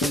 You're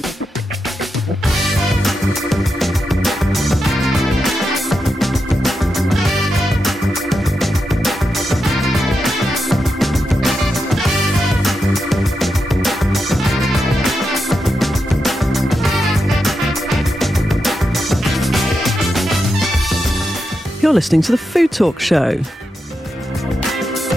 listening to the Food Talk Show.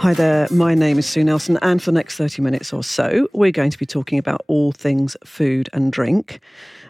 Hi there, my name is Sue Nelson, and for the next 30 minutes or so, we're going to be talking about all things food and drink.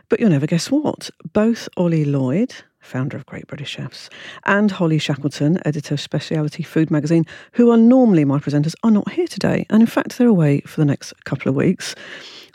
But you'll never guess what. Both Ollie Lloyd, founder of Great British Chefs, and Holly Shackleton, editor of Specialty Food Magazine, who are normally my presenters, are not here today. And in fact, they're away for the next couple of weeks.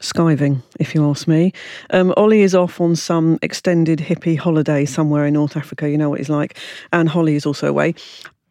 Skiving, if you ask me. Um, Ollie is off on some extended hippie holiday somewhere in North Africa. You know what he's like. And Holly is also away.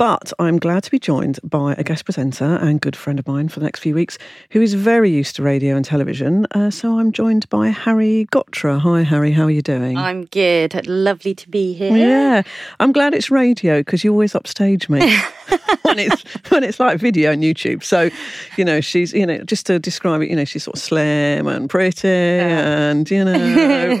But I'm glad to be joined by a guest presenter and good friend of mine for the next few weeks who is very used to radio and television. Uh, so I'm joined by Hari Ghotra. Hi, Hari. How are you doing? I'm good. Lovely to be here. Yeah. I'm glad it's radio because you always upstage me when it's when it's like video on YouTube. So, you know, she's, you know, just to describe it, you know, she's sort of slim and pretty and, you know,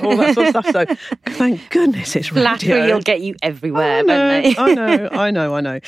all that sort of stuff. So thank goodness it's radio. Flattery will get you everywhere, I know. I know, I know, I know.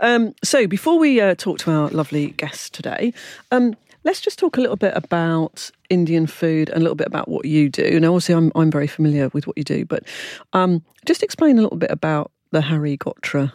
Um, so before we uh, talk to our lovely guest today, um, let's just talk a little bit about Indian food and a little bit about what you do. Now, obviously, I'm I'm very familiar with what you do, but um, just explain a little bit about the Hari Ghotra.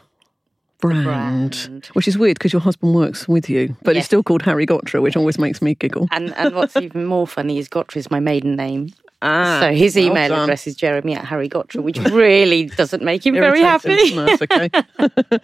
Brand, brand. which is weird because your husband works with you, but it's still called Hari Ghotra, which always makes me giggle. And and what's even more funny is Ghotra is my maiden name. Ah, so his well email done. address is Jeremy at Hari Ghotra, which really doesn't make him very happy. Okay.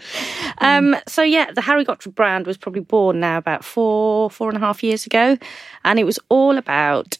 Um, so yeah, the Hari Ghotra brand was probably born now about four, four and a half years ago, and it was all about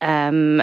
um,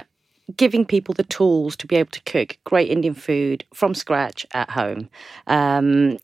giving people the tools to be able to cook great Indian food from scratch at home. Um,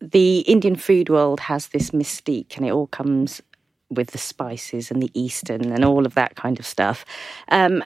the Indian food world has this mystique, and it all comes with the spices and the Eastern and all of that kind of stuff. Um,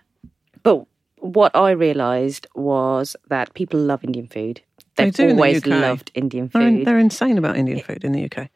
but what I realised was that people love Indian food. They They've do in the always UK. loved Indian they're, food they're insane about Indian food in the UK.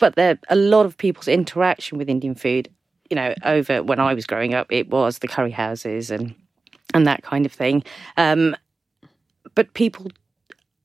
but there a lot of people's interaction with Indian food, you know, over when I was growing up, it was the curry houses and and that kind of thing. Um, but people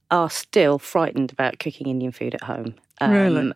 are still frightened about cooking Indian food at home. Um, Really?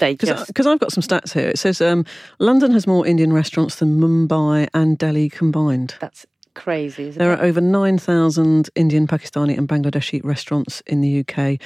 They Because I've got some stats here. It says um, London has more Indian restaurants than Mumbai and Delhi combined. that's crazy, isn't There it? are over 9,000 Indian, Pakistani, and Bangladeshi restaurants in the UK.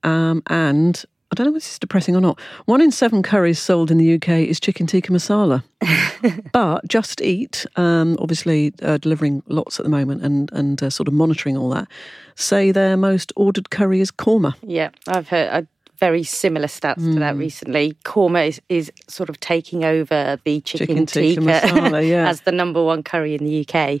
Um, and I don't know if this is depressing or not. One in seven curries sold in the UK is chicken tikka masala. but Just Eat, um, obviously uh, delivering lots at the moment and, and uh, sort of monitoring all that, say their most ordered curry is korma. Yeah, I've heard uh, very similar stats to Hmm. that recently. Korma is, is sort of taking over the chicken, Chicken tikka masala, yeah. as the number one curry in the UK.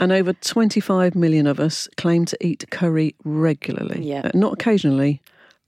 And over 25 million of us claim to eat curry regularly. Yeah. Uh, not occasionally,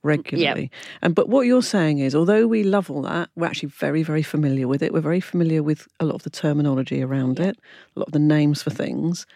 regularly. And but what you're saying is although we love all that, we're actually very, very familiar with it. We're very familiar with a lot of the terminology around it, a lot of the names for things.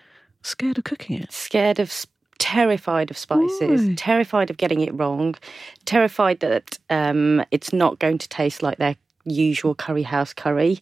Scared of cooking it. scared of terrified of spices Why? terrified of getting it wrong terrified that um, it's not going to taste like their usual curry house curry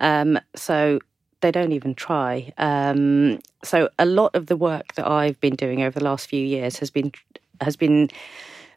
um, so they don't even try um, so a lot of the work that i've been doing over the last few years has been has been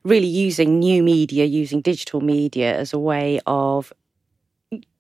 really using new media using digital media as a way of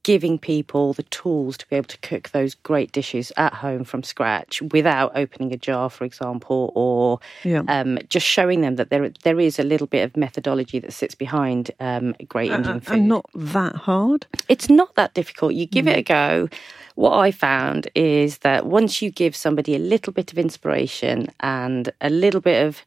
giving people the tools to be able to cook those great dishes at home from scratch without opening a jar, for example, or Yeah. um, just showing them that there there is a little bit of methodology that sits behind um, great Indian Uh, food. and not that hard. it's not that difficult. You give it a Mm. go. What I found is that once you give somebody a little bit of inspiration and a little bit of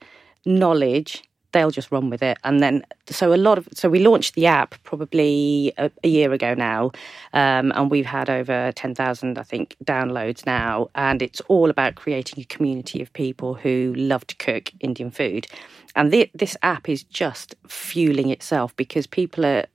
knowledge, they'll just run with it. And then, so a lot of, so we launched the app probably a, a year ago now, um, and we've had over 10,000, I think, downloads now. And it's all about creating a community of people who love to cook Indian food. And thi- this app is just fueling itself because people are,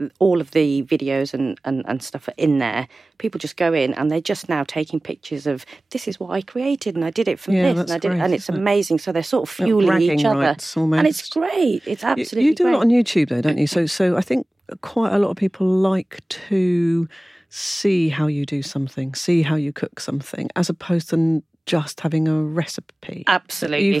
all of the videos and, and, and stuff are in there. People just go in and they're just now taking pictures of this is what I created and I did it from Yeah, this and I did great, and it's isn't it? amazing. So they're sort of fueling each other, and it's great. It's You- absolutely You do great. a lot on YouTube though, don't you? So so I think quite a lot of people like to see how you do something, see how you cook something, as opposed to just having a recipe. Absolutely. Are you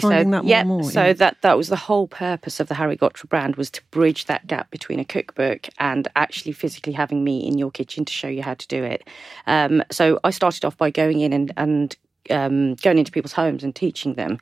finding so, that more yeah? So that that was the whole purpose of the Hari Ghotra brand was to bridge that gap between a cookbook and actually physically having me in your kitchen to show you how to do it. Um, so I started off by going in and and um, going into people's homes and teaching them,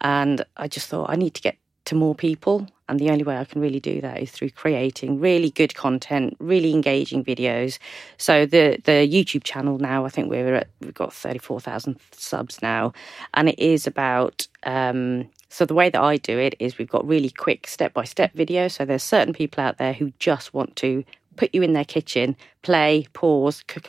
and I just thought I need to get to more people. And the only way I can really do that is through creating really good content, really engaging videos. So the the YouTube channel now, I think we're at we've got thirty four thousand subs now, and it is about. Um, so the way that I do it is we've got really quick step by step videos. So there's certain people out there who just want to put you in their kitchen, play, pause, cook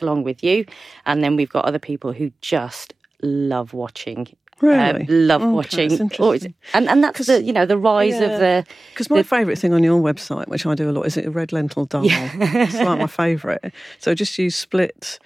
along with you, and then we've got other people who just love watching Really? um, love Okay, watching, that's or it's- interesting. and and that's the you know the rise Yeah. of the Because my favourite thing on your website, which I do a lot, is it a red lentil dal. it's like my favourite. So just use split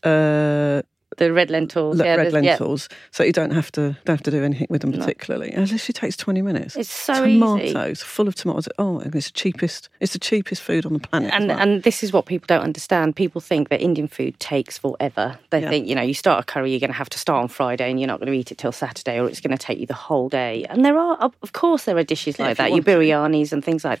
uh, the red lentils. le- yeah, red there's- yeah. lentils, so you don't have to don't have to do anything with them particularly. It literally takes twenty minutes. It's so tomatoes, easy. full of tomatoes. Oh, and it's the cheapest. It's the cheapest food on the planet. And well. and this is what people don't understand. People think that Indian food takes forever. They Yeah. think you know you start a curry, you're going to have to start on Friday, and you're not going to eat it till Saturday, or it's going to take you the whole day. And there are, of course, there are dishes like that. Your biryanis and things like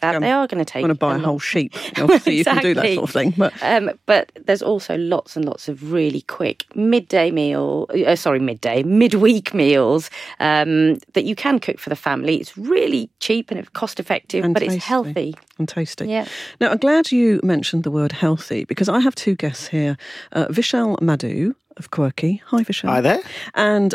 that. Um, they are going to take. want to buy a whole sheep. Obviously, you can do that sort of thing. But Um, but there's also lots and lots of really quick midday meal, uh, sorry, midday, midweek meals um, that you can cook for the family. It's really cheap and cost effective, And but it's healthy. and tasty. Yeah. Now, I'm glad you mentioned the word healthy because I have two guests here uh, Vishal Madhu of Qwrkee. Hi, Vishal. Hi there. And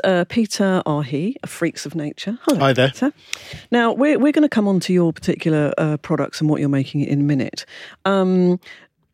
uh, Peter Ahye of Freaks of Nature. Hello, Hi there. Peter. Now, we're, we're going to come on to your particular uh, products and what you're making in a minute. Um,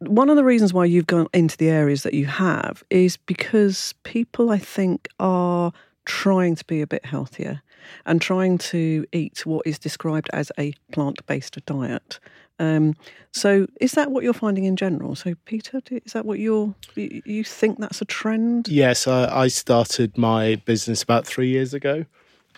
one of the reasons why you've gone into the areas that you have is because people, I think, are trying to be a bit healthier and trying to eat what is described as a plant based diet. Um, so, is that what you're finding in general? So, Peter, is that what you're, you, you think that's a trend? Yes, I, I started my business about three years ago,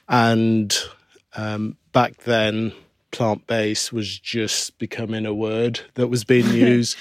and um, back then, plant based was just becoming a word that was being used.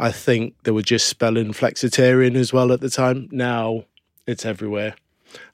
I think they were just spelling flexitarian as well at the time. Now it's everywhere.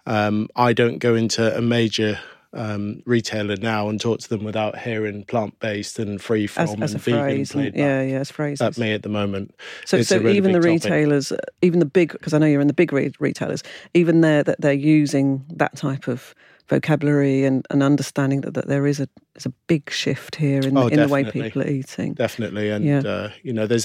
Um, I don't go into a major um, retailer now and talk to them without hearing plant based and free from As, as and vegan phrase, played yeah, yeah, as phrases. at me at the moment. So, It's so really even the topic. retailers, uh, even the big, because I know you're in the big re- retailers, even there that they're using that type of vocabulary and, and understanding that, that there is a there's a big shift here in, Oh, in the way people are eating. Definitely, and Yeah. uh, you know, there's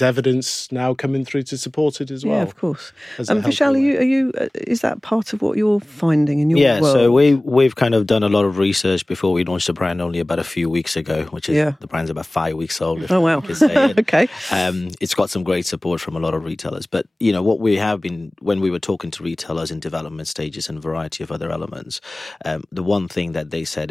evidence now coming through to support it as well. yeah, of course. as a Um, Vishal, are you, are you? Uh, is that part of what you're finding in your yeah, world? so we we've kind of done a lot of research before we launched the brand only about a few weeks ago, which is Yeah. the brand's about five weeks old. If Oh wow! I say it. okay. Um, it's got some great support from a lot of retailers. But you know what we have been when we were talking to retailers in development stages and a variety of other elements. Um, the one thing that they said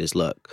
is, look,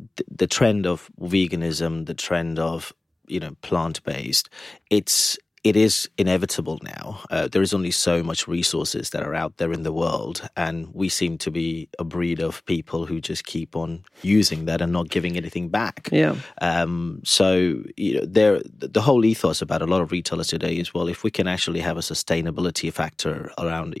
the, the trend of veganism, the trend of you know plant based, it's it is inevitable now. Uh, there is only so much resources that are out there in the world, and we seem to be a breed of people who just keep on using that and not giving anything back. Yeah. Um, so you know, there the whole ethos about a lot of retailers today is well, if we can actually have a sustainability factor around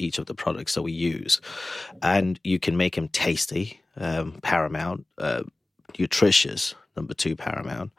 each of the products that we use, and you can make them tasty, um, paramount, uh, nutritious, number two, paramount.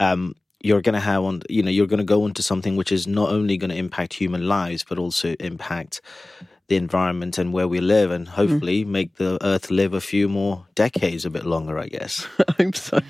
Um, you're going to have on, you know, you're going to go into something which is not only going to impact human lives, but also impact the environment and where we live, and hopefully make the earth live a few more decades, a bit longer, I guess. I hope so.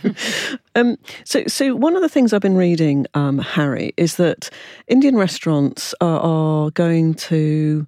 Um, so, so one of the things I've been reading, um, Hari, is that Indian restaurants are, are going to,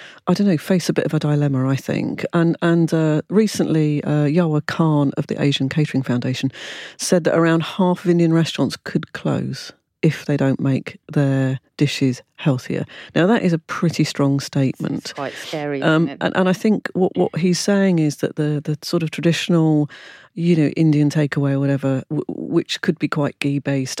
I don't know, face a bit of a dilemma. I think, and and uh, recently, uh, Yawar Khan of the Asian Catering Foundation said that around half of Indian restaurants could close if they don't make their dishes healthier. Now, that is a pretty strong statement. It's quite scary. Um, and, and I think what, what he's saying is that the, the sort of traditional, you know, Indian takeaway or whatever, w- which could be quite ghee based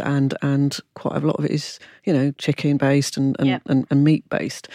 and and quite a lot of it is, you know, chicken based and and, Yeah. and, and meat based.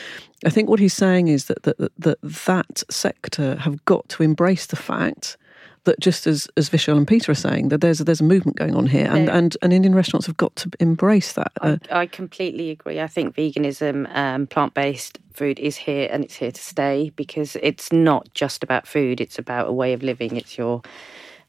I think what he's saying is that that, that that that sector have got to embrace the fact that just as as Vishal and Peter are saying that there's a, there's a movement going on here, and Yeah. and, and Indian restaurants have got to embrace that. Uh, I, I completely agree. I think veganism, um, plant based food is here and it's here to stay because it's not just about food, it's about a way of living. It's your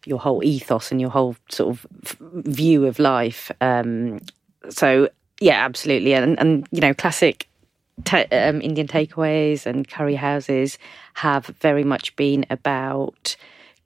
your whole ethos and your whole sort of view of life. Um, so, yeah, absolutely. And, and you know, classic um, Indian takeaways and curry houses have very much been about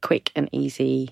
quick and easy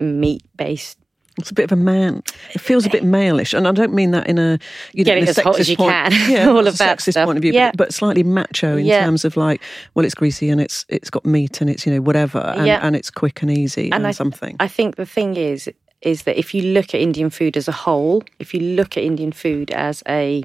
meat based It's a bit of a man. It feels a bit malish, and I don't mean that in a you know Get in a as hot as sexist you point. can, Yeah, all of that sexist stuff. point of view, Yeah. but, but slightly macho in Yeah. terms of like, well, it's greasy and it's it's got meat and it's you know whatever, and, Yeah. and it's quick and easy and, And I- something. I think the thing is, is that if you look at Indian food as a whole, if you look at Indian food as a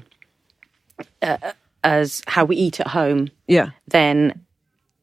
uh, as how we eat at home, yeah, then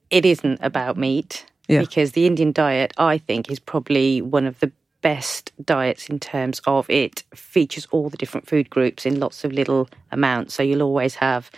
it isn't about meat Yeah. because the Indian diet, I think, is probably one of the best diets in terms of it features all the different food groups in lots of little amounts. So you'll always have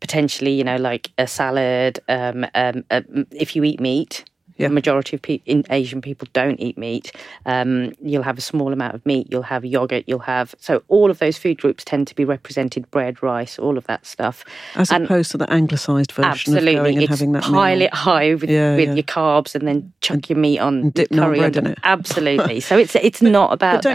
potentially, you know, like a salad. Um, um, uh, if you eat meat, Yeah. the majority of pe- in Asian people don't eat meat. Um, you'll have a small amount of meat. You'll have yogurt. You'll have so all of those food groups tend to be represented: bread, rice, all of that stuff. as and- opposed to the anglicised version Absolutely, of going and it's having that pile meal. it high with, Yeah, with yeah. your carbs and then chuck your meat on dip curry bread on in it. Absolutely. so it's it's not about But don't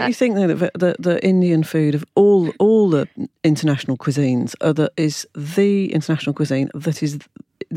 that. you think though that the, the Indian food of all all the international cuisines are the, is the international cuisine that is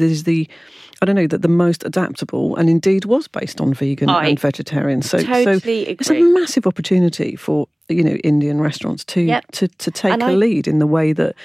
is the I don't know that the most adaptable and indeed was based on vegan I and vegetarian. So so totally it's a massive opportunity for you know Indian restaurants to Yep. to to take And a I- lead in the way that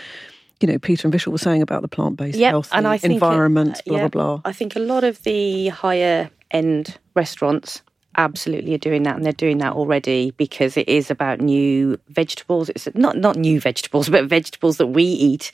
you know Peter and Vishal were saying about the plant based Yep, healthy and I think it- environment, uh, blah yeah, blah blah. I think a lot of the higher end restaurants absolutely are doing that and they're doing that already because it is about new vegetables it's not not new vegetables but vegetables that we eat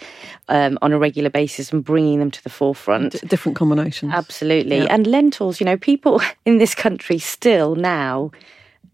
um, on a regular basis and bringing them to the forefront D- different combinations. Absolutely. Yeah. And lentils, you know, people in this country still now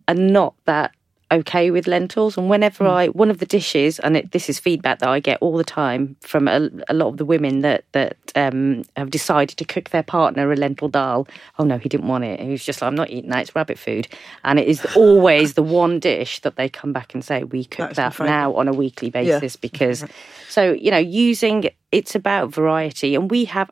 are not that okay with lentils. And whenever I, one of the dishes, and it, this is feedback that I get all the time from a, a lot of the women that that um, have decided to cook their partner a lentil dal. Oh no, he didn't want it. He was just like, I'm not eating that. It's rabbit food. And it is always the one dish that they come back and say, we cook That's that now on a weekly Yeah. basis because. So you know, using it's about variety, and we have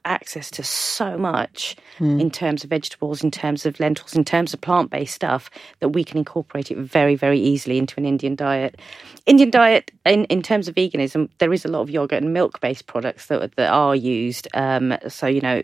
access to so much in terms of vegetables, in terms of lentils, in terms of plant-based stuff that we can incorporate it very, very easily into an Indian diet. Indian diet, in, in terms of veganism, there is a lot of yogurt and milk-based products that that are used. Um, so you know,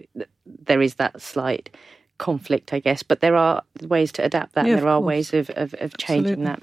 there is that slight conflict, I guess, but there are ways to adapt that, Yeah, and there are course. ways of, of, of changing Absolutely. that.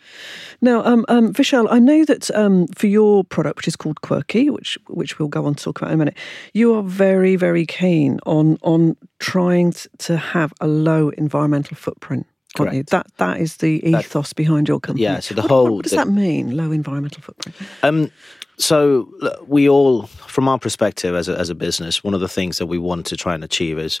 Now, um, um, Vishal, I know that um, for your product, which is called Qwrkee, which which we'll go on to talk about in a minute, you are very, very keen on on trying to have a low environmental footprint. Aren't you? Correct. That that is the ethos behind your company. yeah, so the What- whole- What does the- that mean? Low environmental footprint. Um, so we all, from our perspective as a, as a business, one of the things that we want to try and achieve is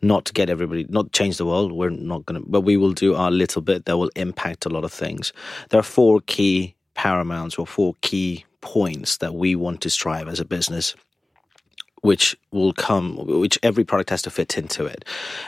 not to get everybody, not change the world. We're not going to, but we will do our little bit that will impact a lot of things. There are four key paramounts or four key points that we want to strive as a business which will come, which every product has to fit into it.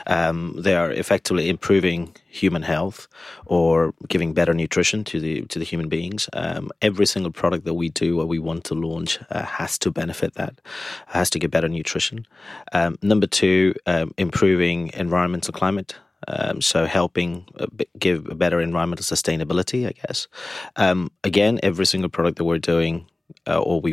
Um, they are effectively improving human health or giving better nutrition to the to the human beings. Um, every single product that we do or we want to launch uh, has to benefit that, has to give better nutrition. Um, number two, um, improving environmental climate. Um, so helping uh, give a better environmental sustainability, I guess. Um, again, every single product that we're doing uh, or we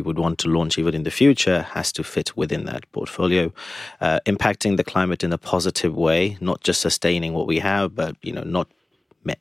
would want to launch even in the future has to fit within that portfolio, uh, impacting the climate in a positive way, not just sustaining what we have, but you know not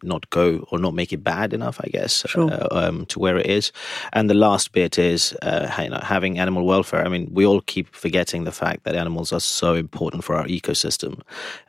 not go or not make it bad enough, I guess, Sure. uh, um, to where it is. And the last bit is uh, you know, having animal welfare. I mean, we all keep forgetting the fact that animals are so important for our ecosystem.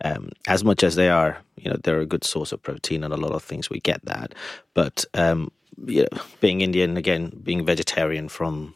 Um, as much as they are, you know, they're a good source of protein and a lot of things. We get that, but um, you know, being Indian again, being vegetarian from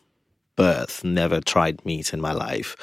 birth, never tried meat in my life.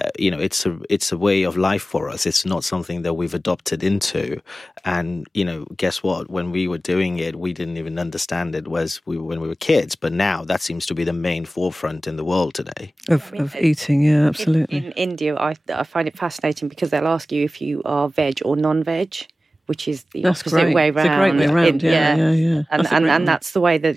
Uh, you know, it's a it's a way of life for us. It's not something that we've adopted into. And you know, guess what? When we were doing it, we didn't even understand it was we when we were kids. But now that seems to be the main forefront in the world today. Of, mean, of it- eating, yeah, In, absolutely. in India, I, I find it fascinating because they'll ask you if you are veg or non-veg, which is the That's opposite great. way It's a round. great way round. Yeah, yeah, yeah. And That's and, and that's the way that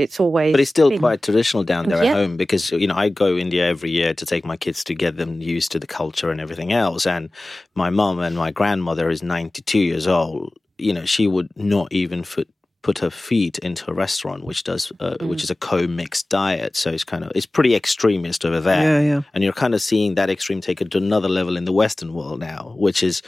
it's always. But it's still been. quite traditional down there Yeah. at home because you know I go India every year to take my kids to get them used to the culture and everything else. And my mum and my grandmother is ninety two years old. You know she would not even put put her feet into a restaurant which does uh, Mm. which is a co-mixed diet. So it's kind of it's pretty extremist over there. Yeah, yeah. And you're kind of seeing that extreme take it to another level in the Western world now, which is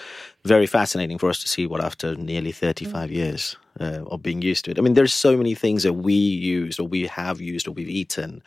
very fascinating for us to see what after nearly 35 years uh, of being used to it. I mean, there's so many things that we used or we have used or we've eaten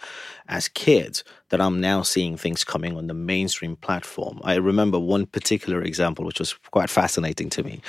as kids that I'm now seeing things coming on the mainstream platform. I remember one particular example, which was quite fascinating to me.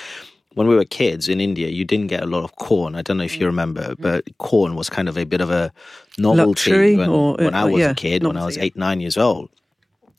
When we were kids in India, you didn't get a lot of corn. I don't know if you remember, but corn was kind of a bit of a novelty Luxury when, or, when uh, I was yeah, a kid, when I was eight, nine years old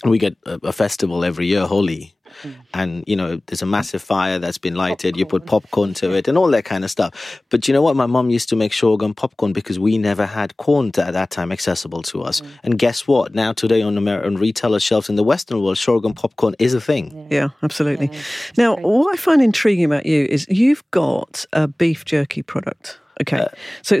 we get a, a festival every year, Holi. Mm. And you know, there's a massive fire that's been lighted. You put popcorn to it and all that kind of stuff. But you know what? My mom used to make sorghum popcorn because we never had corn at that time accessible to us. Mm. And guess what? Now today on American retailer shelves in the Western world, sorghum popcorn is a thing. Yeah, absolutely. now, what I find intriguing about you is you've got a beef jerky product. Okay, Uh, so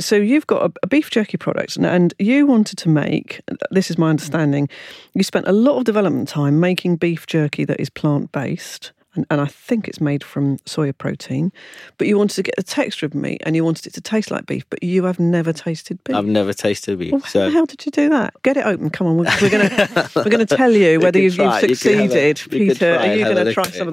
so you've got a, a beef jerky product, and, and you wanted to make. This is my understanding. You spent a lot of development time making beef jerky that is plant based, and, and I think it's made from soya protein. But you wanted to get the texture of meat, and you wanted it to taste like beef. But you have never tasted beef. I've never tasted beef. Well, so how did you do that? Get it open. Come on, we're, we're gonna we're gonna tell you whether could you've, you've try. you've, a- succeeded, you could Peter. Are you going to try some of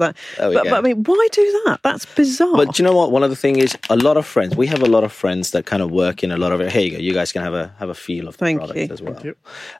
that? But, but I mean, why do that? That's bizarre. But do you know what? One of the thing is a lot of friends. We have a lot of friends that kind of work in a lot of it. Here you go. You guys can have a have a feel of the Thank product you. as well.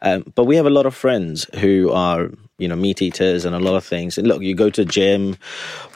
Um, but we have a lot of friends who are you know meat eaters and a lot of things. And look, you go to the gym.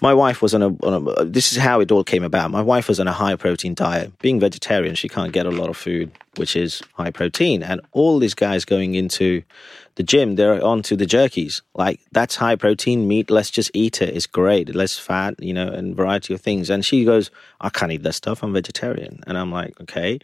My wife was on a, on a. This is how it all came about. My wife was on a high protein diet. Being vegetarian, she can't get a lot of food which is high protein. And all these guys going into the gym, they're onto the jerkies. Like that's high protein meat. Let's just eat it. It's great. Less fat, you know, and variety of things. And she goes, I can't eat that stuff. I'm vegetarian. And I'm like, okay.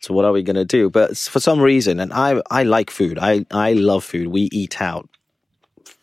So what are we gonna do? But for some reason, and I I like food. I I love food. We eat out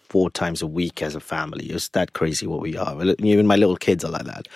four times a week as a family. It's that crazy what we are. Even my little kids are like that.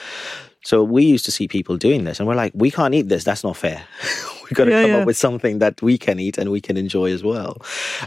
So we used to see people doing this, and we're like, we can't eat this. That's not fair. We've got to Yeah, come yeah. up with something that we can eat and we can enjoy as well.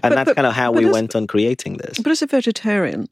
And But- that's but- kind of how we as- went on creating this. But as a vegetarian,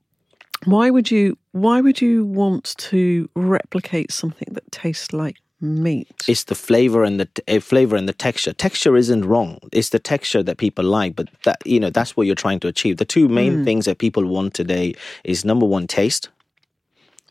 why would you why would you want to replicate something that tastes like meat? It's the flavor and the uh, flavor and the texture. Texture isn't wrong. It's the texture that people like, but that you know that's what you're trying to achieve. The two main Mm. things that people want today is number one, taste.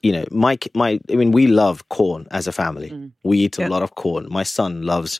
You know, my my. I mean, we love corn as a family. We eat a lot of corn. My son loves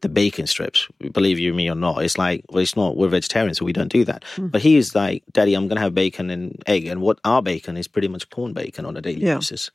the bacon strips. Believe you me or not, it's like well, it's not. We're vegetarians, so we don't do that. Hmm. But he is like, Daddy, I'm gonna have bacon and egg, and what our bacon is pretty much corn bacon on a daily Yeah. Basis.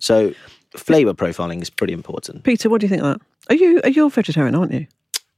So, flavor profiling is pretty important. Peter, what do you think of that? Are you are you a vegetarian, aren't you?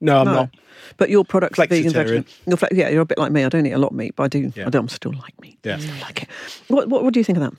No, I'm No. not. But your product's vegan Flexitarian. vegetarian. You're flex- yeah, you're a bit like me. I don't eat a lot of meat, but I do. Yeah. I don't still like meat. Yeah. I still like it. What, what What do you think of that?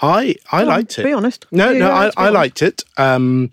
I I Come on, liked it. To be honest. No, You- no, I, allowed to be I honest. liked it. Um,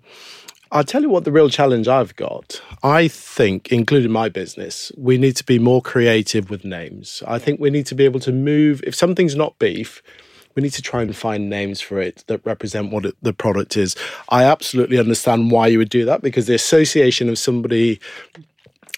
I'll tell you what the real challenge I've got. I think, including my business, we need to be more creative with names. I think we need to be able to move. If something's not beef, we need to try and find names for it that represent what it, the product is. I absolutely understand why you would do that because the association of somebody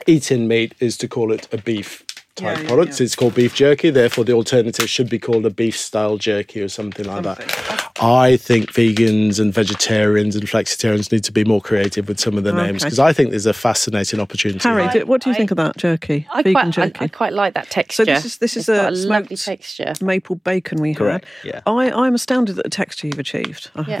eating meat is to call it a beef type Yeah, yeah, yeah. It's called beef jerky. Therefore, the alternative should be called a beef style jerky or something like that. I think vegans and vegetarians and flexitarians need to be more creative with some of the names Okay. because I think there's a fascinating opportunity. Hari, here. do, what do you I- think of that jerky? I vegan quite, jerky. I quite like that texture. so this is this is a, a lovely texture. maple bacon we Correct, had. yeah. I I'm astounded at the texture you've achieved. I have to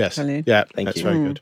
yes, tell you. yeah, Thank that's you. very Mm. good.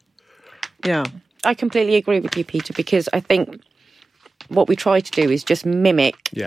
Yeah. I completely agree with you, Peter, because I think what we try to do is just mimic, Yeah,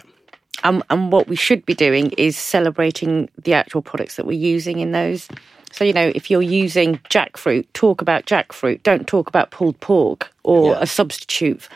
um, and what we should be doing is celebrating the actual products that we're using in those. So, you know, if you're using jackfruit, talk about jackfruit. Don't talk about pulled pork or Yeah. a substitute.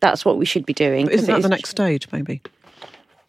That's what we should be doing. But isn't 'cause it that the next stage, maybe?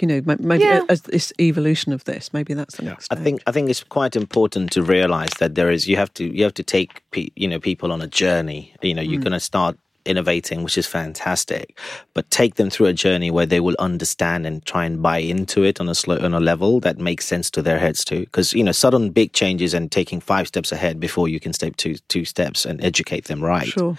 You know, maybe Yeah. as this evolution of this, maybe that's the next I think I think it's quite important to realize that there is you have to you have to take pe- you know people on a journey. You know, you're going to start innovating, which is fantastic. But take them through a journey where they will understand and try and buy into it on a slow, on a level that makes sense to their heads too. Because you know, sudden big changes and taking five steps ahead before you can step two two steps and educate them right. Sure.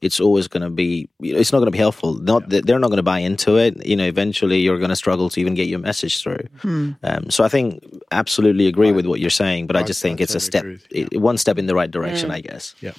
It's always going to be. You know, it's not going to be helpful. Not they're not going to buy into it. You know, eventually you're going to struggle to even get your message through. Hmm. Um, so I think absolutely agree with what you're saying, but I, I- just think I it's a step, totally agree with i- one step in the right direction, I guess. Yeah.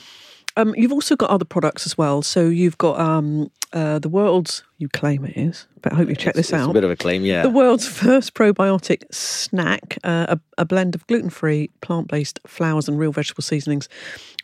Um, you've also got other products as well. So you've got um, uh, the world's, you claim it is, but I hope you check this It's a bit of a claim, yeah. The world's first probiotic snack, uh, a, a blend of gluten free, plant based flours and real vegetable seasonings.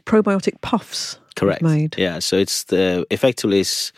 Probiotic puffs. Correct. Made. Yeah. So it's the effectively it's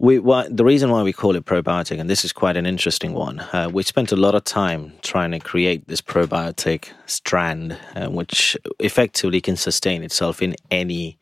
we why, the reason why we call it probiotic, and this is quite an interesting one. Uh, we spent a lot of time trying to create this probiotic strand, uh, which effectively can sustain itself in any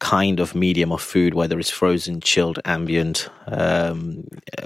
kind of medium of food, whether it's frozen, chilled, ambient, um,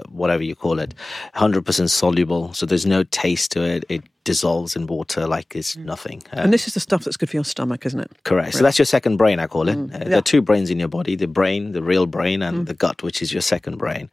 whatever you call it, 100% soluble. So there's no taste to it. It dissolves in water like it's nothing. Uh, And this is the stuff that's good for your stomach, isn't it? Correct. So that's your second brain, I call it. Uh, There are two brains in your body the brain, the real brain, and the gut, which is your second brain.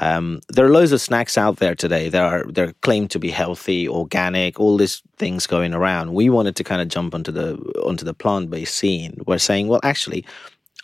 Um, there are loads of snacks out there today. There are they're claimed to be healthy, organic, all these things going around. We wanted to kind of jump onto the onto the plant based scene. We're saying, well, actually,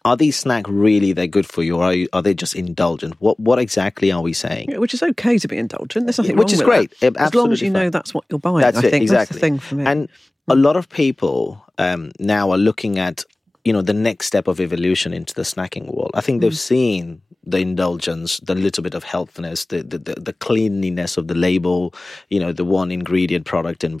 are these snacks really they're good for you, or are, you, are they just indulgent? What what exactly are we saying? Yeah, Which is okay to be indulgent. There's nothing Which wrong is great. that. As long as you know that's what you're buying. That's I it, think exactly. that's the thing for me. And a lot of people um, now are looking at you know the next step of evolution into the snacking world. I think they've seen the indulgence, the little bit of healthiness, the, the the the cleanliness of the label, you know, the one ingredient product and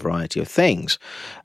variety of things.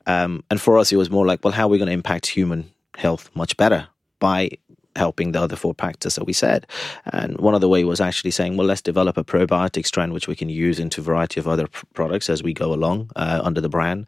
Um, and for us, it was more like, well, how are we going to impact human health much better by helping the other four factors that we said. And one of the way was actually saying, well, let's develop a probiotic strand which we can use into a variety of other pr- products as we go along uh, under the brand.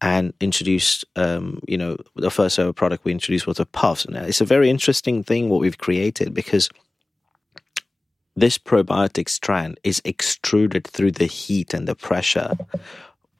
And introduced, um, you know, the first ever product we introduced was a puffs. Now, it's a very interesting thing what we've created because this probiotic strand is extruded through the heat and the pressure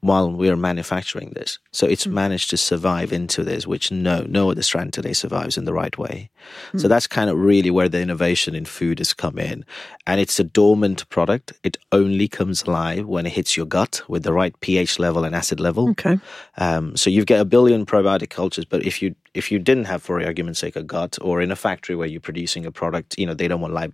while we're manufacturing this. So it's managed to survive into this, which no no other strand today survives in the right way. So that's kind of really where the innovation in food has come in. And it's a dormant product. It only comes alive when it hits your gut with the right pH level and acid level. okay. Um, so you get a billion probiotic cultures, but if you if you didn't have, for argument's sake, a gut or in a factory where you're producing a product, you know they don't want live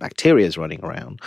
bacteria running around.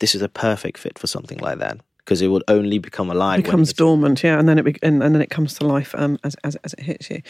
This is a perfect fit for something like that because it would only become alive. It becomes it's- dormant, yeah, and then it be, and, and then it comes to life um, as, as as it hits you.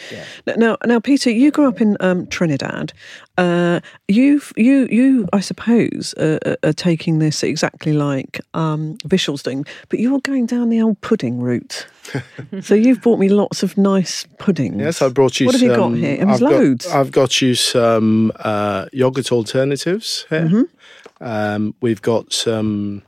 Now, now, Peter, you grew up in um, Trinidad. Uh, you've you you I suppose uh, are- are taking this exactly like um, Vishal's doing, but you're going down the old pudding route. so you've bought me lots of nice puddings. Yes, I brought you. What have you got here? It was I've loads. Got, I've got you some uh, yogurt alternatives here. Mm-hmm. Um, we've got some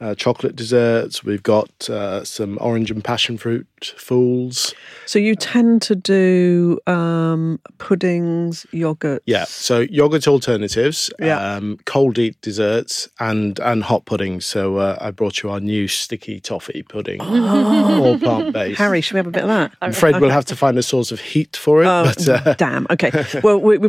uh, chocolate desserts. We've got uh, some orange and passion fruit fools. So you tend to do um, puddings, yogurt. Yeah, so yogurt alternatives, Yeah. um, cold eat desserts, and and hot puddings. So uh, I brought you our new sticky toffee pudding, all plant based. Hari, should we have a bit of that? I'm afraid we'll have to find a source of heat for it, Oh, but uh, damn. Okay. Well, we, we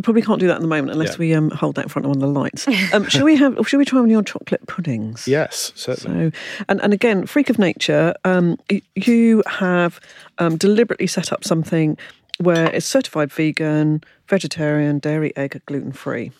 probably can't do that at the moment unless Yeah. we um, hold that in front of one of the lights. Um, should we have? Should we try one of your chocolate puddings? yes, So, and, and again, freak of nature, um, you have um, deliberately set up something where it's certified vegan, vegetarian, dairy, egg, gluten free.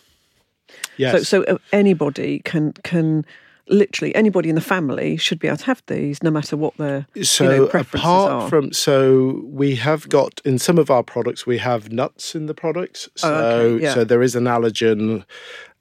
yes. So, so uh, anybody can can literally anybody in the family should be able to have these, no matter what their So you know, preferences apart are. from so we have got in some of our products we have nuts in the products. So Oh, okay, yeah. so there is an allergen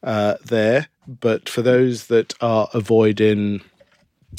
uh, there, but for those that are avoiding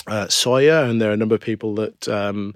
uh, soya, and there are a number of people that um,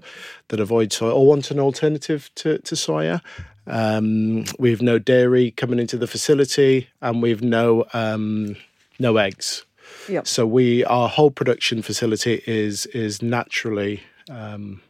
that avoid soya or want an alternative to, to soya. Um, we've no dairy coming into the facility, and we've no um, no eggs. Yep. So we our whole production facility is is naturally um,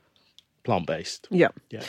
plant based. Yeah. Yeah.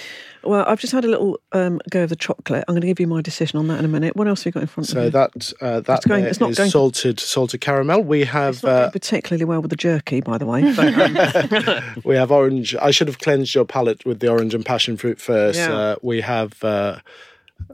Well, I've just had a little um, go of the chocolate. I'm going to give you my decision on that in a minute. What else have you got in front of So you? that uh, that It's going- it's not is going- salted salted caramel. We It's have not going uh, particularly well with the jerky, by the way. But, um, we have orange. I should have cleansed your palate with the orange and passion fruit first. Yeah. Uh, we have uh,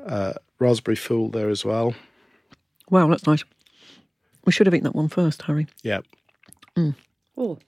uh, raspberry fool there as well. Wow, that's nice. We should have eaten that one first, Hari. Yeah. Oh, sh-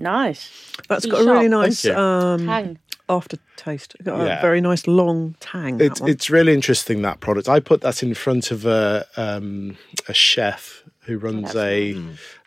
nice. That's got a really nice Thank you. um, Hang. aftertaste. It's got Yeah. a very nice long tang. It's it's really interesting that product. I put that in front of a um, a chef who runs a,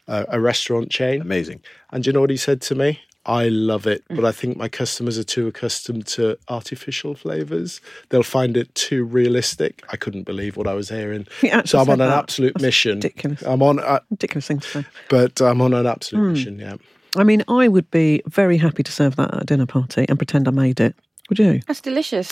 a a restaurant chain, Amazing. and do you know what he said to me? I love it, but I think my customers are too accustomed to artificial flavors. They'll find it too realistic. I couldn't believe what I was hearing. So I'm on an that. absolute That's mission. ridiculous. I'm on, uh, ridiculous thing to say. but I'm on an absolute mission. Yeah. I mean, I would be very happy to serve that at a dinner party and pretend I made it. Would you? That's delicious.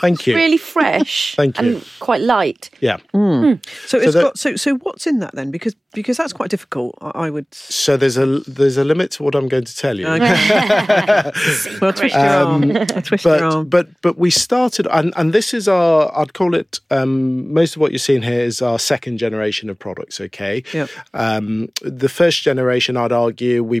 Thank you. Really fresh. Thank you. And quite light. Yeah. So it's that- got so so what's in that then? Because because that's quite difficult. I, I would. So there's a there's a limit to what I'm going to tell you. Well, twist your arm. I'll twist your but arm. but but we started and and this is our I'd call it um, most of what you're seeing here is our second generation of products. Okay, Yep. um, the first generation I'd argue we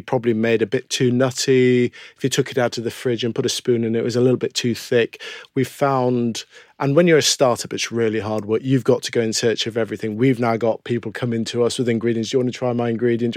probably made a bit too nutty. If you took it out of the fridge and put a spoon in it, it was a little bit too thick. We found. And when you're a startup, it's really hard work. You've got to go in search of everything. We've now got people coming to us with ingredients. Do you want to try my ingredient?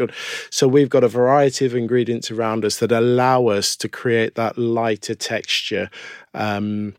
So we've got a variety of ingredients around us that allow us to create that lighter texture. Um,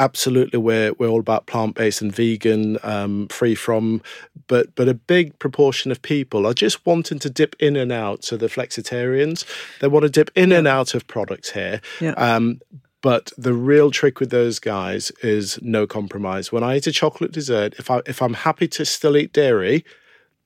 absolutely we're we're all about plant based and vegan, um, free from, but but a big proportion of people are just wanting to dip in and out. So the flexitarians, they want to dip in and out of products here. Yeah. Um, but the real trick with those guys is no compromise. When I eat a chocolate dessert, if I if I'm happy to still eat dairy,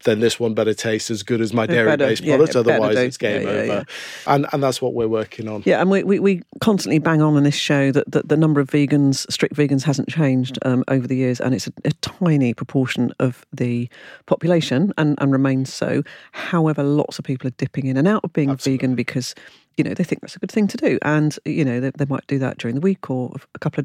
then this one better taste as good as my dairy based yeah, product. Otherwise, it's game Yeah, yeah, over. And and that's what we're working on. Yeah, and we, we, we constantly bang on in this show that, that the number of vegans, strict vegans, hasn't changed um, over the years, and it's a, a tiny proportion of the population and, and remains so. However, lots of people are dipping in and out of being vegan because you know they think that's a good thing to do, and you know they, they might do that during the week or a couple of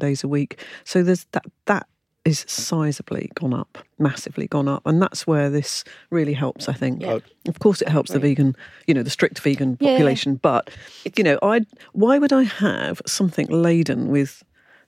days a week. So there's that that is sizably gone up, massively gone up, and that's where this really helps. I think. Yeah. Of course, it helps the vegan, you know, the strict vegan Yeah. population. But you know, I why would I have something laden with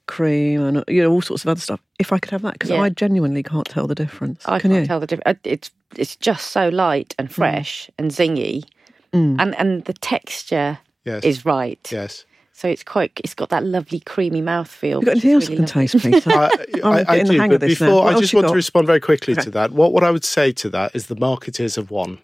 cream and you know all sorts of other stuff if I could have that? Because Yeah. I genuinely can't tell the difference. I Can can't you? tell the difference. Uh, it's it's just so light and mm. fresh and zingy, mm. and and the texture Yes. is right. Yes. So it's quite. It's got that lovely creamy mouthfeel. You got which anything is else really I can lovely. taste, Peter? I, I'm I, I getting do, hang but of this now. before I just want got? to respond very quickly Okay. to that. What what I would say to that is the marketers have won.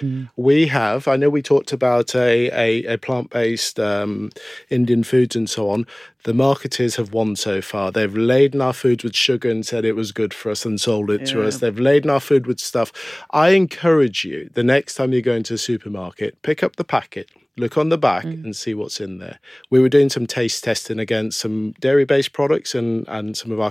Mm. We have. I know we talked about a a, a plant based um, Indian foods and so on. The marketers have won so far. They've laden our food with sugar and said it was good for us and sold it to us. They've laden our food with stuff. I encourage you the next time you go into a supermarket, pick up the packet, look on the back mm. and see what's in there. We were doing some taste testing against some dairy based products and, and some of our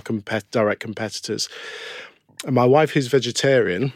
compet- direct competitors. And my wife, who's vegetarian,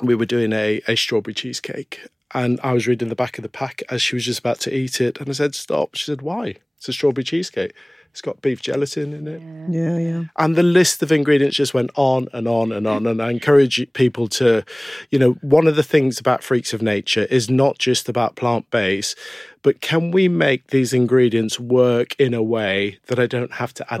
we were doing a, a strawberry cheesecake. And I was reading the back of the pack as she was just about to eat it. And I said, Stop. She said, Why? It's a strawberry cheesecake. It's got beef gelatin in it. yeah, yeah. And the list of ingredients just went on and on and on. And I encourage people to, you know, one of the things about Freaks of Nature is not just about plant based, but can we make these ingredients work in a way that I don't have to add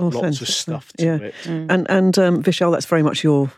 lots of stuff to yeah. it? And and um, Vishal, that's very much your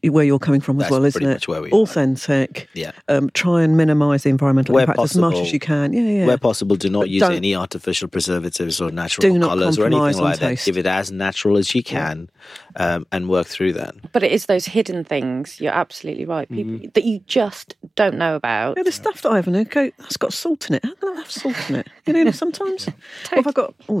where you're coming from as That's well, isn't pretty it? where we are. Authentic. Yeah. Um, try and minimise the environmental Where impact as much as you can. Yeah, yeah. Where possible, do not But use any artificial preservatives or natural colours or anything on like that. taste. Give it as natural as you can um, and work through that. But it is those hidden things. You're absolutely right. People that you just don't know about. Yeah, the stuff that I have in it, go, that's got salt in it. How can I have salt in it? You know, sometimes. What have I got? Oh,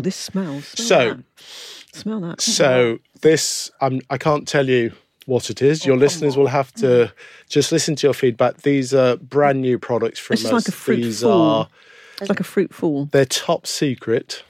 this smells. Smell So, that. smell that. So this, I'm, I can't tell you what it is. Your listeners will have to just listen to your feedback. These are brand new products from It's us. like a fruit These fall. are It's like a fruit fall. they're top secret.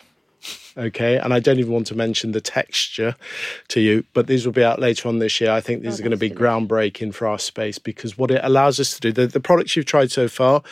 Okay, and I don't even want to mention the texture to you, but these will be out later on this year. I think these are going to be groundbreaking for our space because what it allows us to do, the, the products you've tried so far,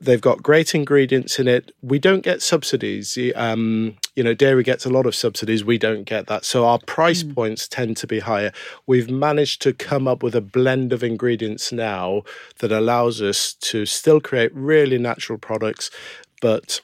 they've got great ingredients in it. We don't get subsidies. Um, you know, dairy gets a lot of subsidies. We don't get that. So our price points tend to be higher. We've managed to come up with a blend of ingredients now that allows us to still create really natural products, but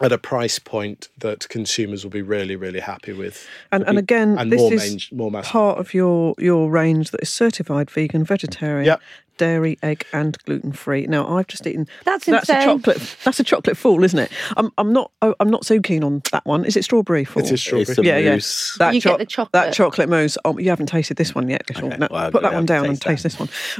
at a price point that consumers will be really, really happy with. And, and again, and this more is main, more mass part of your your range that is certified vegan, vegetarian, Yep. dairy, egg, and gluten free. Now, I've just eaten. That's that's a chocolate. That's a chocolate fall, isn't it? I'm I'm not oh, I'm not so keen on that one. Is it strawberry fall? It is strawberry. It's a Yeah, yeah. mousse. That You get the chocolate. That chocolate mousse. Oh, you haven't tasted this one yet. Okay, No, well, put that one down down and and taste taste this one.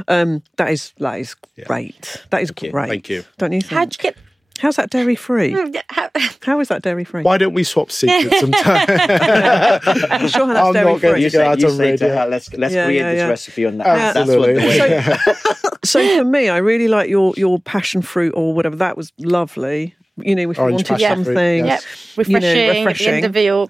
Um, that is that is great. That is you. great. Thank you. Don't you think? How'd you get? How's that dairy free? Hmm, how, How is that dairy free? Why don't we swap secrets sometime? I'm sure that's I'm dairy not going free. to You go say, out you on say to her, let's let's Yeah, create yeah, this yeah. recipe on that. Absolutely. That's what the. So for me, I really like your your passion fruit or whatever. That was lovely. You know, if you wanted passion fruit, something, yes. Yep, you know, refreshing, at the end of your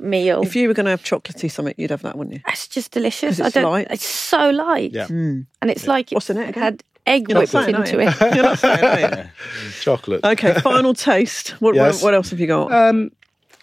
meal. If you were going to have chocolatey something, you'd have that, wouldn't you? It's just delicious. it's I don't. light. It's so light, Yeah. Hmm. and it's like What's in it again? had egg You're whipped saying, into it. You're not saying. Chocolate. Okay, final taste. What, Yes. what, what else have you got? Um,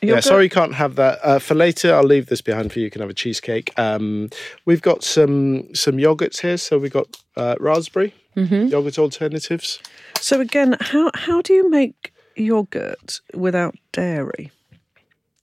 yeah, Yogurt? sorry you can't have that. Uh, for later, I'll leave this behind for you. You can have a cheesecake. Um, we've got some some yogurts here. So we've got uh, raspberry Mm-hmm. yogurt alternatives. So again, how how do you make yogurt without dairy?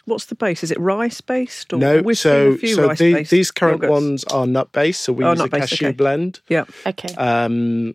What's the base? Is it rice based? Or No, we've so seen a few so the, rice-based these current yogurts. ones are nut based. So we Oh, use a nut-based, cashew okay. blend. Yeah. Okay. Um,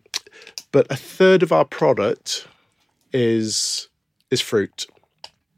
but a third of our product is is fruit.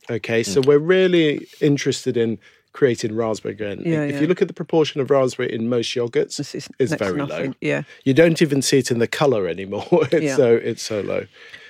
Okay, so we're really interested in creating raspberry again. Yeah, if yeah. you look at the proportion of raspberry in most yogurts, This is it's very low. Yeah. You don't even see it in the color anymore. it's Yeah. so it's so low.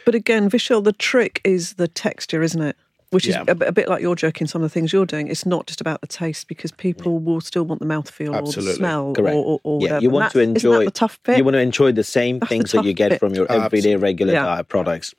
But again, Vishal, the trick is the texture, isn't it? Which is a, bit- a bit like you're joking. Some of the things you're doing. It's not just about the taste because people will still want the mouthfeel or the smell Correct. or, or, or yeah, whatever. you And want to that's- isn't that enjoy the tough bit. You want to enjoy the same That's the things that you get bit. from your everyday regular Yeah. diet products.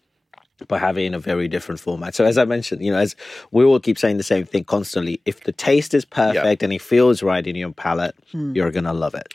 But having in a very different format. So as I mentioned, you know, as we all keep saying the same thing constantly, if the taste is perfect and it feels right in your palate, Hmm. you're gonna love it.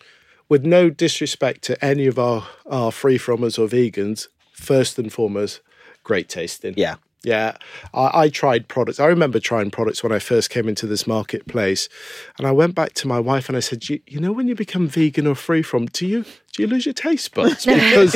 With no disrespect to any of our our free fromers or vegans, first and foremost, great tasting. Yeah. Yeah, I, I tried products. I remember trying products when I first came into this marketplace, and I went back to my wife and I said, "You, you know, when you become vegan or free from, do you do you lose your taste buds? Because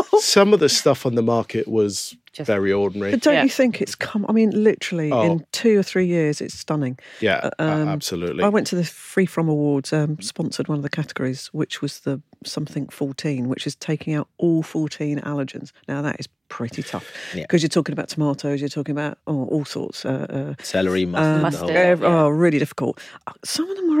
some of the stuff on the market was Just- very ordinary. But don't Yeah. you think it's come? I mean, literally Oh. in two or three years, it's stunning. Yeah, um, absolutely. I went to the Free From Awards, um, sponsored one of the categories, which was the something 14, which is taking out all 14 allergens. Now, that is pretty tough Yeah. because you're talking about tomatoes, you're talking about oh, all sorts. Uh, uh, Celery, mustard, the Mustard. whole Yeah. Oh, really difficult. Uh, Some of them were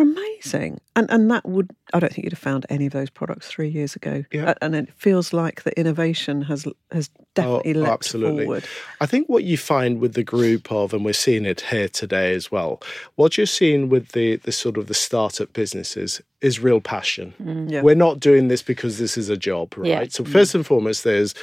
amazing, and and that would I don't think you'd have found any of those products three years ago. Yeah. Uh, and it feels like the innovation has has Oh, definitely Oh, leapt absolutely. forward. I think what you find with the group of, and we're seeing it here today as well, what you're seeing with the the sort of the startup businesses is real passion. Mm. Mm. Yeah. We're not doing this because this is a job, right? Yeah. So mm. first and foremost, there's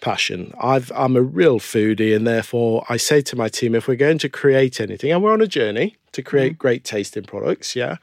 passion. I've I'm a real foodie, and therefore I say to my team, if we're going to create anything, and we're on a journey to create great tasting products, yeah,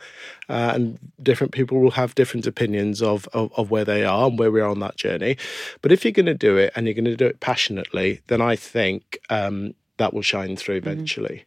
uh, and different people will have different opinions of, of of where they are and where we are on that journey. But if you're going to do it and you're going to do it passionately, then I think um, that will shine through eventually.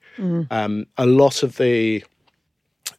Um, a lot of the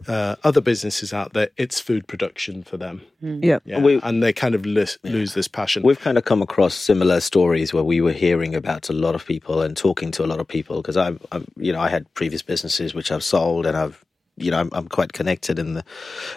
uh, other businesses out there, it's food production for them. Yeah. Yeah, We- and they kind of lis- lose this passion. We've kind of come across similar stories where we were hearing about a lot of people and talking to a lot of people because I've, I've, you know, I had previous businesses which I've sold and I've, you know, I'm, I'm quite connected in the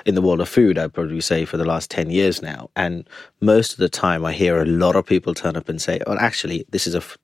in the world of food. I'd probably say for the last ten years now, and most of the time I hear a lot of people turn up and say, "Well, actually, this is a, f-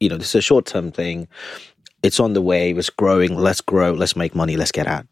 you know, this is a short term thing." It's on the way. It's growing. Let's grow. Let's make money. Let's get out.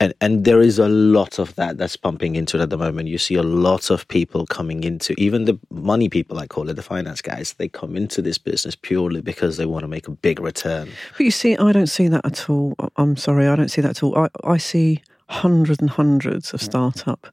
And and there is a lot of that that's pumping into it at the moment. You see a lot of people coming into even the money people. I call it the finance guys. They come into this business purely because they want to make a big return. But you see, I don't see that at all. I'm sorry, I don't see that at all. I, I see hundreds and hundreds of startup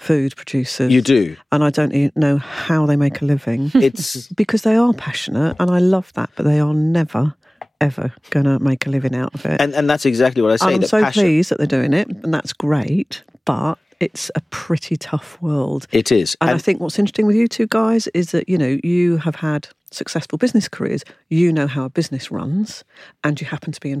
food producers. You do. And I don't know how they make a living It's because they are passionate and I love that, but they are never, ever going to make a living out of it. and and that's exactly what I say. I'm so passion. pleased that they're doing it, and that's great, but it's a pretty tough world. It is. And, I think what's interesting with you two guys is that, you know, you have had successful business careers. You know how a business runs and you happen to be in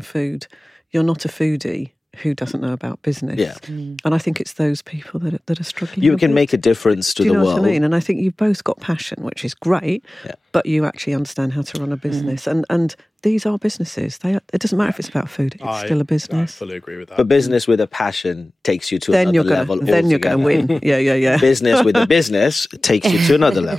food. You're not a foodie, who doesn't know about business. Yeah. Mm. And I think it's those people that are, that are struggling. You can make a difference to Do you the know world. what I mean? And I think you've both got passion, which is great, Yeah. but you actually understand how to run a mm. business. And and these are businesses. They are, it doesn't matter if it's about food; it's I- still a business. I fully agree with that. But business with a passion takes you to then another you're gonna level. then you're gonna win. Yeah, yeah, yeah. business with a business takes you to another level.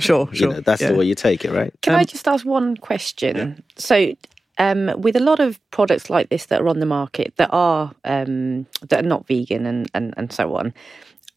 Sure, You sure, know, that's yeah. the way you take it, right? Can I um, just ask one question? So, um, with a lot of products like this that are on the market that are um, that are not vegan and, and, and so on,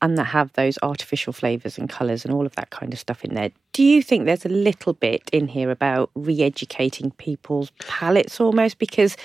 and that have those artificial flavors and colors and all of that kind of stuff in there, do you think there's a little bit in here about re-educating people's palates almost because?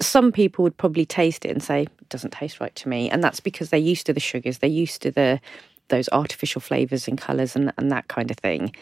Some people would probably taste it and say it doesn't taste right to me, and that's because they're used to the sugars, they're used to the those artificial flavors and colors and, and that kind of thing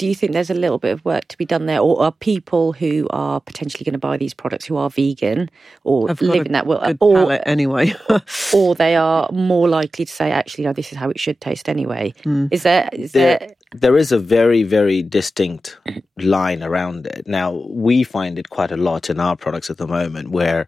do you think there's a little bit of work to be done there, or are people who are potentially going to buy these products who are vegan or I've got live a in that world, Good or palate anyway. or they are more likely to say, actually, no, this is how it should taste anyway? Hmm. Is there? Is there, there? there is a very, very distinct line around it. Now, we find it quite a lot in our products at the moment where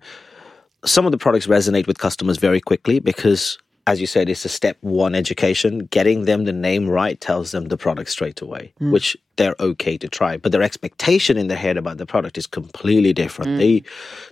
some of the products resonate with customers very quickly because, as you said, it's a step one education. Getting them the name right tells them the product straight away, mm. which they're okay to try. But their expectation in their head about the product is completely different. Mm. They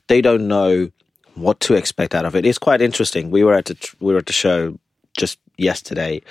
they don't know what to expect out of it. It's quite interesting. We were at a, we were at the show just yesterday.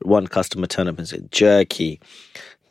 One customer turned up and said, "Jerky,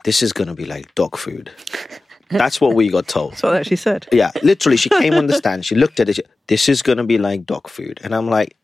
this is going to be like dog food." That's what we got told. That's what she said. Yeah, literally, she came on the stand. She looked at it. She, this is going to be like dog food, and I'm like,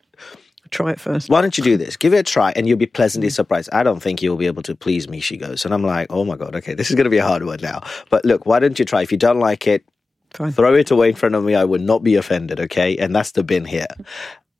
Try it first. why don't you do this? Give it a try, and you'll be pleasantly surprised. I don't think you'll be able to please me. She goes, and I'm like, oh my god, okay, this is going to be a hard one now. But look, why don't you try? If you don't like it, Fine. throw it away in front of me. I would not be offended. Okay, and that's the bin here.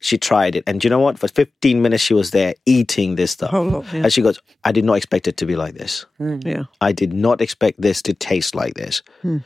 She tried it, and you know what? For 15 minutes, she was there eating this stuff, Whole lot, yeah. and she goes, I did not expect it to be like this. Hmm. Yeah. I did not expect this to taste like this. Hmm.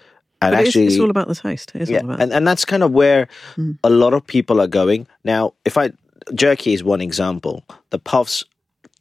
And But it's, actually, it's all about the taste. It is yeah, all about and and that's kind of where hmm. a lot of people are going now. If I jerky is one example, the puffs.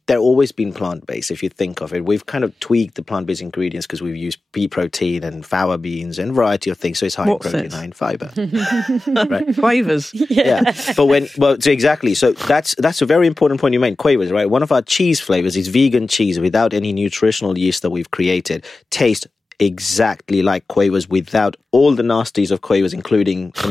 They're always been plant based. If you think of it, we've kind of tweaked the plant based ingredients because we've used pea protein and fava beans and a variety of things. So it's high in What's protein, this? high in fiber. right? quavers. Yeah. But when well, so exactly. So that's that's a very important point you made. Quavers, right? One of our cheese flavors is vegan cheese without any nutritional yeast that we've created. Taste exactly like quavers without all the nasties of quavers, including an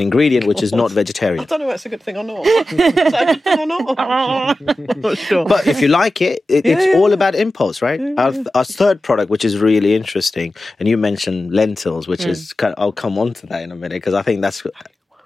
ingredient which is not vegetarian. I don't know if that's a good thing or not. Is that a good thing or not? Not sure. But if you like it, it it's Yeah, yeah. all about impulse, right? Our, our third product, which is really interesting, and you mentioned lentils, which is mm. kind of, I'll come on to that in a minute because I think that's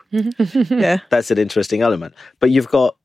yeah, that's an interesting element. But you've got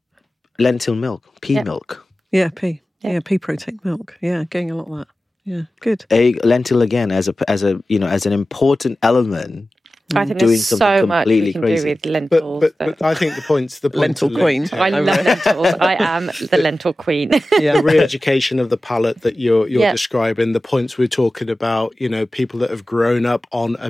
lentil milk, pea milk. yeah, pea. Yeah, pea protein milk. Yeah, getting a lot of that. Yeah, good. a lentil again as a as a you know as an important element. I think doing there's something so much we can crazy. do with lentils. but, that- but I think the points, the point Lentil to queen. I love lentils. I am the lentil queen. Yeah, the re-education of the palate that you're you're Yeah. describing, the points we're talking about, you know, people that have grown up on a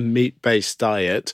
meat-based diet.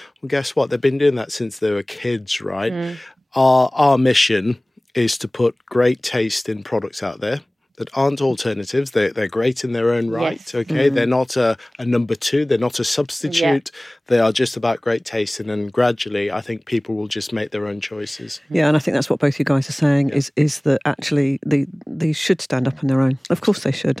Well, guess what? They've been doing that since they were kids, right? Mm. Our our mission is to put great taste in products out there that aren't alternatives. They they're great in their own right. Yes. Mm-hmm. Okay, they're not a, a number two. They're not a substitute. They are just about great taste, and then gradually, I think people will just make their own choices. yeah, and I think that's what both you guys are saying is is that actually the these should stand up on their own. Of course, they should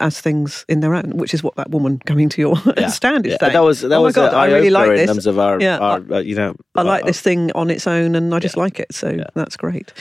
as things in their own, which is what that woman coming to your stand is Yeah, saying. that was that oh was my God, I really like this. in terms of our, Yeah, our uh, you know I like uh, this thing on its own and I just like it. So that's great.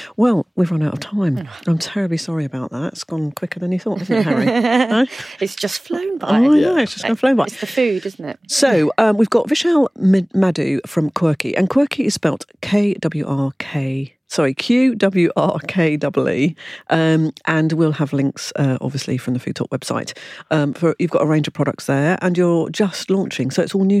Well, we've run out of time. I'm terribly sorry about that. It's gone quicker than you thought, hasn't it, Hari? No? it's just flown by. Oh, I know. It's just going to flow by. It's the food, isn't it? So um, we've got Vishal Mad- Madhu from Qwrkee, and Qwrkee is spelled K W R K. Sorry, Q W R K E E. Um, and we'll have links, uh, obviously, from the Food Talk website. Um, for you've got a range of products there, and you're just launching, so it's all new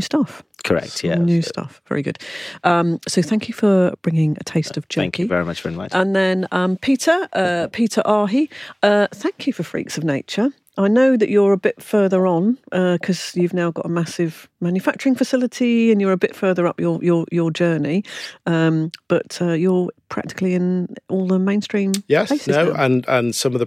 stuff. correct. It's Yeah. new stuff. Very good. Um, so thank you for bringing a taste of jerky. Thank you very much for inviting. And then um, Peter, uh, Peter Ahye, uh, thank you for Freaks of Nature. I know that you're a bit further on because you've now got a massive manufacturing facility and you're a bit further up your your, your journey. Um, but uh, you're practically in all the mainstream Yes, places no, now. and and some of the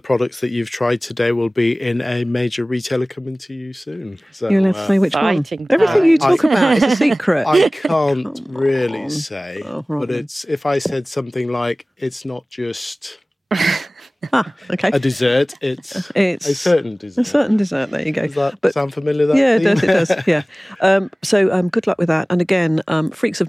products that you've tried today will be in a major retailer coming to you soon. So You're allowed to uh, say which one. Everything you times. talk about is a secret. I can't really say, Oh, but it's if I said something like it's not just ah, okay. a dessert, it's It's a certain dessert. a certain dessert. There you go. Does that But- sound familiar? That yeah, it does. It does. Yeah. Um, so um, good luck with that. And again, um, Freaks of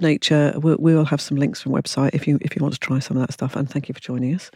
Nature. We'll, we will have some links from website if you if you want to try some of that stuff. And thank you for joining us.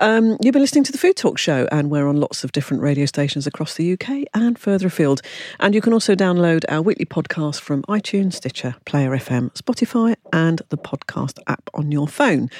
Um, you've been listening to the Food Talk Show, and we're on lots of different radio stations across the UK and further afield. And you can also download our weekly podcast from iTunes, Stitcher, Player FM, Spotify, and the podcast app on your phone.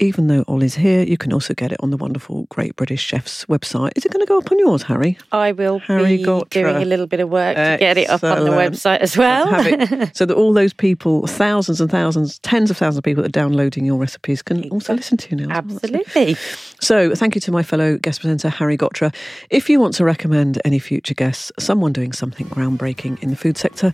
Even though Ollie's here, you can also get it on the wonderful Great British Chef's website. Is it going to go up on yours, Hari? I will Hari be Ghotra. doing a little bit of work to get it up on the website as well. it so that all those people, thousands and thousands, tens of thousands of people that are downloading your recipes can also listen to you now. Absolutely. So, thank you to my fellow guest presenter, Hari Ghotra. If you want to recommend any future guests, someone doing something groundbreaking in the food sector,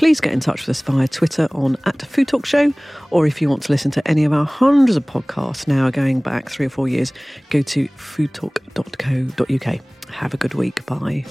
please get in touch with us via Twitter on at Food Talk Show. Or if you want to listen to any of our hundreds of podcasts now going back three or four years, go to foodtalk.co.uk. Have a good week. Bye.